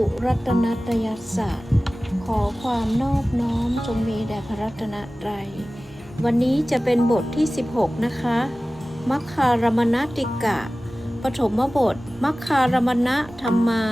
หุรัตนตยศาสตร์ ขอความนอบน้อมจงมีแด่พระรัตนตรัย วันนี้จะเป็นบทที่ 16 นะคะ มัคคารมณติกะ ปฐมบท มัคคารมณธรรมา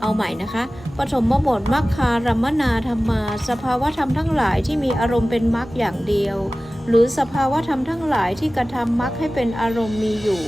เอาใหม่นะคะ ปฐมบท มัคคารมนาธรรมา สภาวธรรมทั้งหลายที่มีอารมณ์เป็นมรรคอย่างเดียว หรือสภาวธรรมทั้งหลายที่กระทำมรรคให้เป็นอารมณ์มีอยู่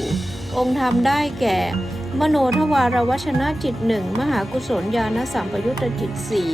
องค์ธรรมได้แก่ มโนทวารวชนะจิตหนึ่งมหากุศลญาณสัมปยุตตจิตสี่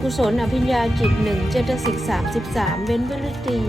กุศลอภิญญาจิตหนึ่งเจตสิกสามสิบสามเว้นวิริตี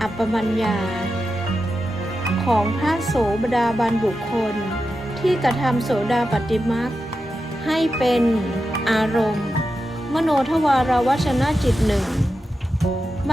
อัปปมัญญา ของพระโสดาบันบุคคล ที่กระทำโสดาปฏิมักให้เป็นอารมณ์ มโนทวารวชนะจิตหนึ่ง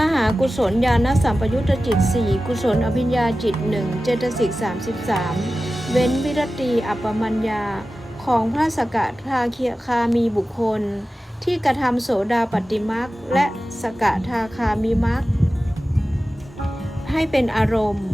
มหากุศลญาณสัมปยุตตจิตสี่กุศลอภิญญาจิตหนึ่งเจตสิกสามสิบสามเว้นวิรตีอัปมัญญาของพระสกทาเคียคามีบุคคล ที่กระทำโสดาปฏิมักและสกทาคามีมักให้เป็นอารมณ์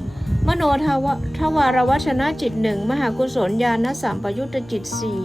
มโนทวทวารวชนะจิตหนึ่งมหากุศลญาณสัมปยุตตจิตสี่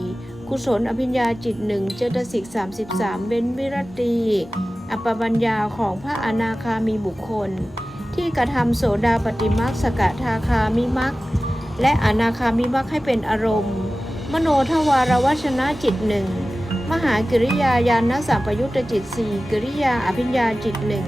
กุศลอภิญญาจิตหนึ่งเจตสิกสามสิบสามเว้นวิรตี อัปปัญญาของพระอนาคามีบุคคล ที่กระทำโสดาปฏิมักสกทาคามิมักและอนาคามิมักให้เป็นอารมณ์ มโนทวารวชนะจิตหนึ่งมหากิริยาญาณสัมปยุตตจิตสี่กิริยาอภิญญาจิตหนึ่ง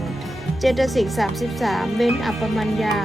เจตสิก33 เว้นอัปปมัญญา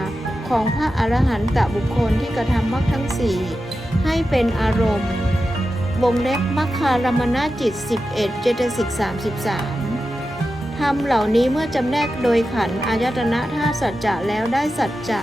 ของพระอรหันตบุคคลที่กระทำมรรคทั้งสี่ให้เป็นอารมณ์ วงเล็บมัคคารมณจิต 11 เจตสิก 33ธรรมเหล่านี้เมื่อจำแนกโดยขันอายตนะธาสัจจะแล้วได้สัจจะ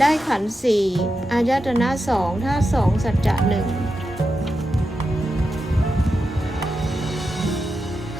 ได้ขันสี่อายตนะสองธาสองสัจจะหนึ่ง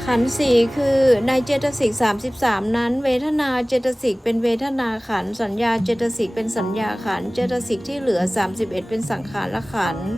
ขันสี่คือในเจตสิก33 นั้น เวทนาเจตสิกเป็นเวทนาขัน สัญญาเจตสิกเป็นสัญญาขัน เจตสิกที่เหลือ 31 เป็นสังขารละขันธ์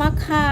มัคคา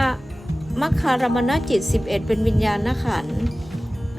มัคคารมณจิต 11 เป็นวิญญาณขันธ์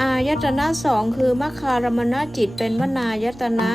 อายตนะสองคือมัคคารมณจิตเป็นวนายตนะ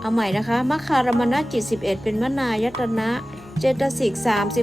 เอาใหม่นะคะมัคคารมณจิต 11 เป็นวนายตนะ เจตสิก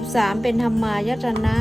33 เป็นธรรมายตนะ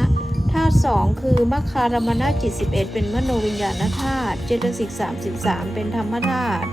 ธาตุสองคือมัคคารมณจิต 11 เป็นมโนวิญญาณธาตุเจตสิก33 เป็นธรรมธาตุ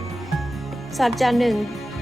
สัจจะหนึ่ง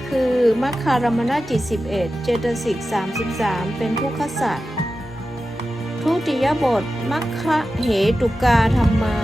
คือมัคคารมณจิต 11 เจตสิก 33 เป็นทุกขสัจทุติยบท มัคคะเหตุกาธรรมา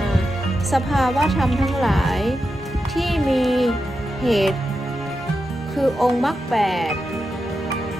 สภาวะธรรมทั้งหลาย ที่มีเหตุ คือองค์มรรคแปด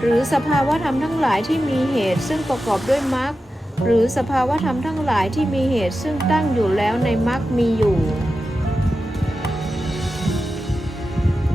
หรือสภาวะธรรมทั้งหลายที่มีเหตุซึ่งประกอบด้วยมรรคหรือสภาวะธรรมทั้งหลายที่มีเหตุซึ่งตั้งอยู่แล้วในมรรคมีอยู่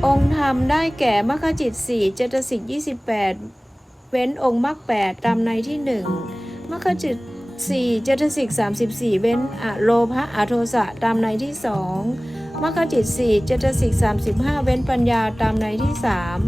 องค์ธรรมได้แก่มรรคจิตสี่เจตสิก28เว้นองค์มรรคแปดตามในที่หนึ่งมรรคจิต4เจตสิก34เว้นอะโลภะอโทสะตามในที่สองมรรคจิต4เจตสิก35เว้นปัญญาตามในที่สาม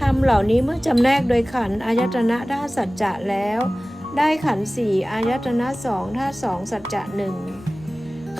ธรรมเหล่านี้เมื่อจำแนกโดยขันอายตนะธาตุสัจจะแล้ว ได้ขันสี่อายตนะสองธาตุสองสัจจะหนึ่ง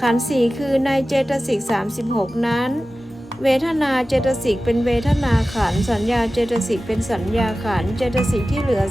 ขันสี่คือในเจตสิก36 นั้น เวทนาเจตสิกเป็นเวทนาขันสัญญาเจตสิกเป็นสัญญาขันเจตสิกที่เหลือ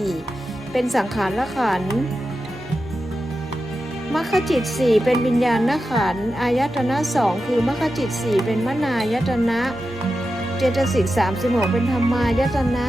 34 เป็นสังขารละขันมรรคจิตสี่เป็นวิญญาณขันอายตนะสองคือมรรคจิตสี่เป็นมนายตนะ เจตสิกสามสิบหกเป็นธรรมายตนะ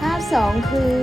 ธาตุสองคือ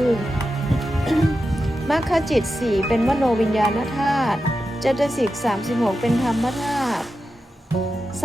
มรรคจิตสี่เป็นมโนวิญญาณธาตุเจตสิกสามสิบหกเป็นธรรมธาตุ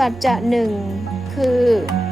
สัจจะหนึ่งคือ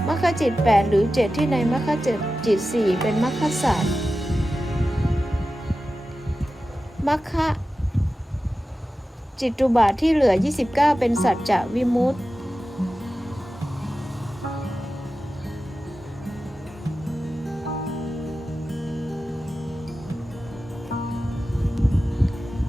มรรคจิตแปดหรือเจ็ดที่ในมรรคจิตจิตสี่เป็นมรรคสัจมรรคจิตุบาทที่เหลือ 29 เป็นสัจจะวิมุตติ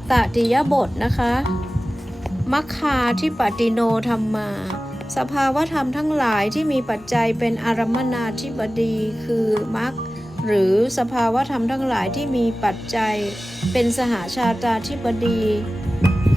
ตติยบทนะคะ มัคคาที่ปฏิโนธรรมา สภาวธรรมทั้งหลายที่มีปัจจัยเป็นอารมนาธิบดีคือมัคหรือสภาวธรรมทั้งหลายที่มีปัจจัย เป็นสหาชาตาธิบดี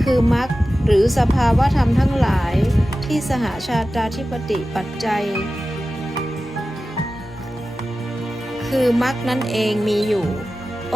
คือมรรคหรือสภาวธรรมทั้งหลายที่สหาชาตาธิปติปัจจัย คือมรรคนั่นเองมีอยู่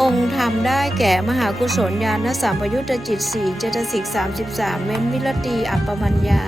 องค์ทำได้แก่มหากุศลญาณสัมปยุตตจิตสี่เจตสิก33 เว้นวิรตีอัปปมัญญา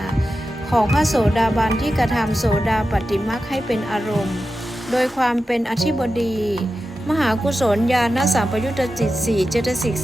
ของพระโสดาบันที่กระทำโสดาปฏิมักให้เป็นอารมณ์ โดยความเป็นอธิบดี มหากุศลญาณสัมปยุตตจิตสี่เจตสิก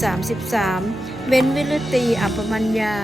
33เว้นวิรตีอัปปมัญญา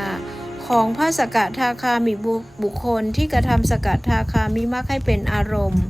ของพระสกทาคามีบุบุคคลที่กระทำสกทาคามิมักให้เป็นอารมณ์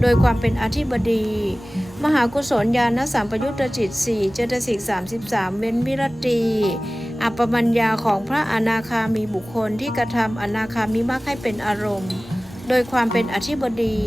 โดยความเป็นอธิบดี มหากุศลญาณสัมปยุตตจิตสี่เจตสิก33เว้นวิรตีอัปปมัญญาของพระอนาคามีบุคคลที่กระทำอนาคามิมักให้เป็นอารมณ์ โดยความเป็นอธิบดี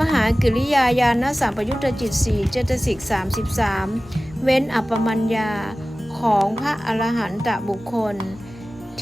มหากิริยาญาณสัมปยุตตจิตสี่เจตสิก33เว้นอัปปมัญญาของพระอรหันตบุคคล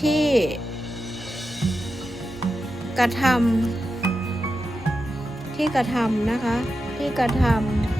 ที่ กระทำที่กระทำนะคะ ที่กระทำ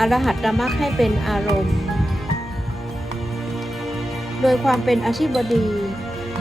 อรหัตตมรรคให้เป็นอารมณ์ โดยความเป็นอธิบดี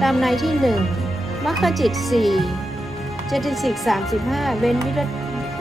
ตามในที่หนึ่งมรรคจิตสี่เจติสิกสามสิบห้าเว้นวิร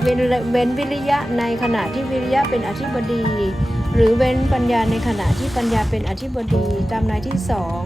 เว้นเว้นวิริยะในขณะที่วิริยะเป็นอธิบดี หรือเว้นปัญญาในขณะที่ปัญญาเป็นอธิบดีตามในที่สอง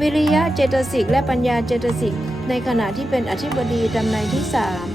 วิริยะเจตสิกและปัญญาเจตสิกในขณะที่เป็นอธิบดีตามในที่สาม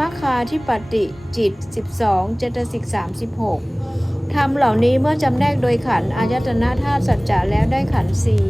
มัคคาที่ปฏิจิต 12 เจตสิก 36ธรรมเหล่านี้เมื่อจำแนกโดยขันอายตนะธาตุสัจจะแล้วได้ขันสี่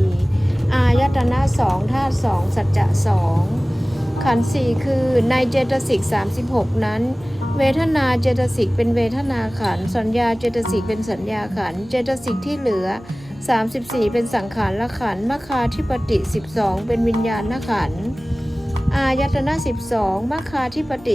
อายตนะสองธาตุสองสัจจะสองขันสี่คือในเจตสิก 36 นั้น เวทนาเจตสิกเป็นเวทนาขัน สัญญาเจตสิกเป็นสัญญาขัน เจตสิกที่เหลือ 34 เป็นสังขารละขันมคคาธิปติ 12 เป็นวิญญาณขันธ์ อายตนะ12มคคาธิปติ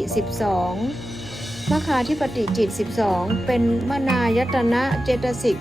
12มคคาธิปติจิต 12 เป็นมนายตนะเจตสิก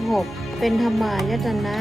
36 เป็นธรรมายตนะ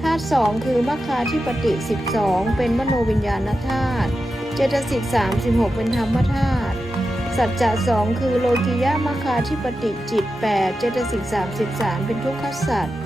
ธาตุสองคือมคคาธิปติ 12 เป็นมโนวิญญาณธาตุเจตสิก36 เป็นธรรมธาตุสัจจะสองคือโลกิยะมคคาธิปติจิต 8 เจตสิก33 เป็นทุกขสัตว์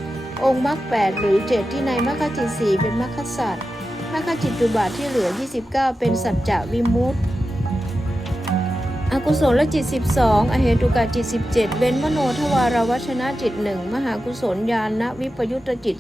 องค์มรรค8หรือ 7 ที่ในมรรคจิต4เป็นมรรคสัตว์ มรรคจิตุบาทที่เหลือ 29 เป็นสัจจะวิมุตติอกุศลจิต 12 อเหตุกะจิต 17เว้นมโนทวารวัชนะจิต1มหากุศลญาณวิปยุตตจิต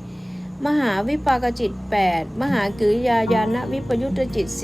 4 มหาวิปากจิต 8 มหากิริยาญาณวิปยุตตจิต 4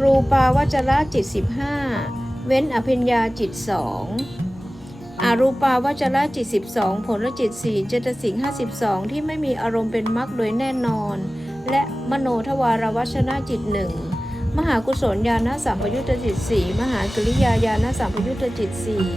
รูปาวจระจิต 15 เว้นอภิญญาจิต2อารูปาวจระจิต 12 ผลจิต 4 เจตสิก52 ที่ไม่มีอารมณ์เป็นมรรคโดยแน่นอน และมโนทวารวัชนะจิตหนึ่งมหากุศลญาณสัมปยุตตจิต4มหากริยาญาณสัมปยุตตจิต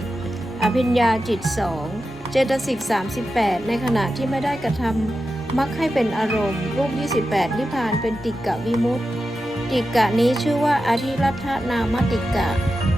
4อภิญญาจิต2เจตสิก38 ในขณะที่ไม่ได้กระทำมักให้เป็นอารมณ์ รูป 28 นิพพานเป็นติกะวิมุตติกะนี้ชื่อว่าอาทิรัฐนามติกะ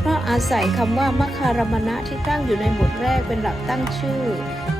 เพราะอาศัยคำว่ามัคคารมณะที่ตั้งอยู่ในบทแรกเป็นหลักตั้งชื่อ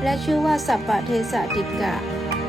และชื่อว่าสัพปะเทสะติกะ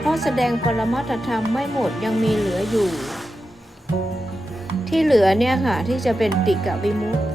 เพราะแสดงปรมัตธรรมไม่หมดยังมีเหลืออยู่ ที่เหลือเนี่ยค่ะที่จะเป็นติกะวิมุตติ